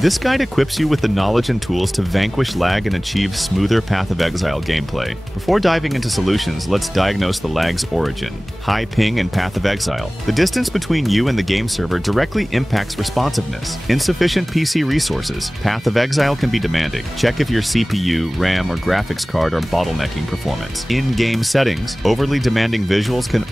This guide equips you with the knowledge and tools to vanquish lag and achieve smoother Path of Exile gameplay. Before diving into solutions, let's diagnose the lag's origin. High ping and Path of Exile. The distance between you and the game server directly impacts responsiveness. Insufficient PC resources. Path of Exile can be demanding. Check if your CPU, RAM, or graphics card are bottlenecking performance. In-game settings. Overly demanding visuals can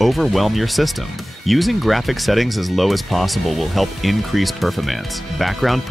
overwhelm your system. Using graphic settings as low as possible will help increase performance. Background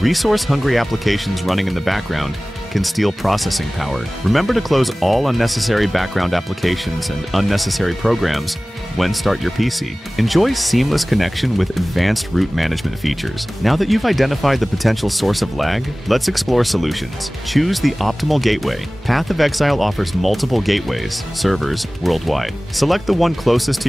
resource-hungry applications running in the background can steal processing power. Remember to close all unnecessary background applications and unnecessary programs when start your PC. Enjoy seamless connection with advanced route management features. Now that you've identified the potential source of lag, let's explore solutions. Choose the optimal gateway. Path of Exile offers multiple gateways, servers, worldwide. Select the one closest to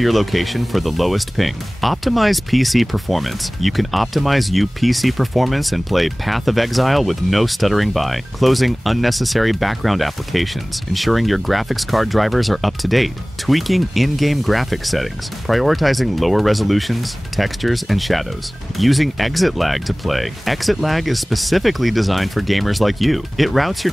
your location for the lowest ping. Optimize PC performance. You can optimize UPC performance and play Path of Exile with no stuttering by, closing unnecessary background applications, ensuring your graphics card drivers are up to date, tweaking in-game graphics settings, prioritizing lower resolutions, textures, and shadows. Using ExitLag to play. ExitLag is specifically designed for gamers like you. It routes your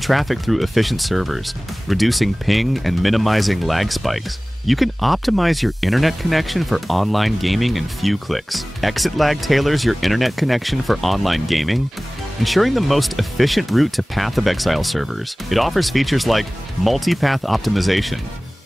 traffic through efficient servers, reducing ping and minimizing lag spikes. You can optimize your internet connection for online gaming in few clicks. ExitLag tailors your internet connection for online gaming, ensuring the most efficient route to Path of Exile servers. It offers features like multi-path optimization,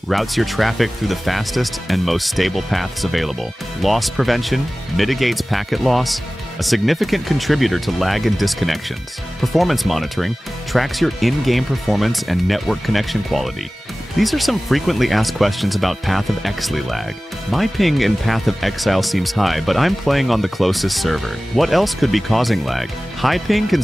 routes your traffic through the fastest and most stable paths available. Loss prevention mitigates packet loss, a significant contributor to lag and disconnections. Performance monitoring tracks your in-game performance and network connection quality. These are some frequently asked questions about Path of Exile lag. My ping in Path of Exile seems high, but I'm playing on the closest server. What else could be causing lag? High ping can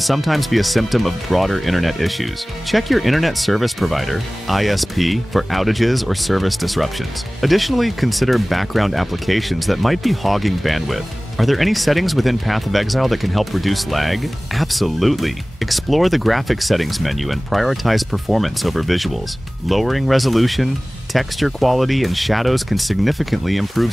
sometimes be a symptom of broader internet issues. Check your internet service provider, ISP, for outages or service disruptions. Additionally, consider background applications that might be hogging bandwidth. Are there any settings within Path of Exile that can help reduce lag? Absolutely. Explore the graphics settings menu and prioritize performance over visuals. Lowering resolution, texture quality, and shadows can significantly improve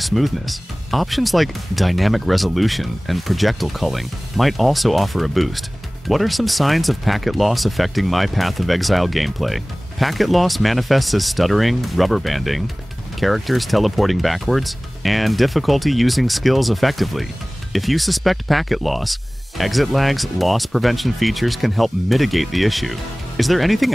smoothness. Options like dynamic resolution and projectile culling might also offer a boost. What are some signs of packet loss affecting my Path of Exile gameplay? Packet loss manifests as stuttering, rubber banding, characters teleporting backwards, and difficulty using skills effectively. If you suspect packet loss, ExitLag's loss prevention features can help mitigate the issue. Is there anything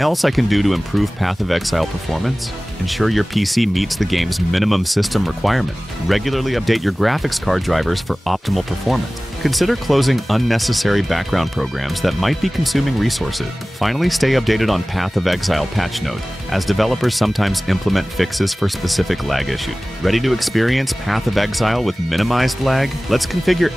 else I can do to improve Path of Exile performance? Ensure your PC meets the game's minimum system requirement. Regularly update your graphics card drivers for optimal performance. Consider closing unnecessary background programs that might be consuming resources. Finally, stay updated on Path of Exile patch note, as developers sometimes implement fixes for specific lag issues. Ready to experience Path of Exile with minimized lag? Let's configure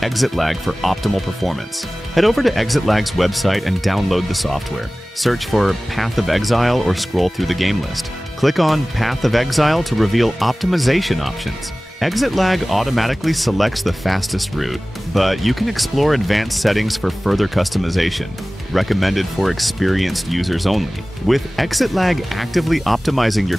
ExitLag for optimal performance. Head over to ExitLag's website and download the software. Search for Path of Exile or scroll through the game list. Click on Path of Exile to reveal optimization options. ExitLag automatically selects the fastest route, but you can explore advanced settings for further customization, recommended for experienced users only. With ExitLag actively optimizing your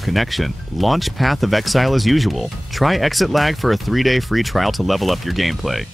connection, launch Path of Exile as usual. Try ExitLag for a 3-day free trial to level up your gameplay.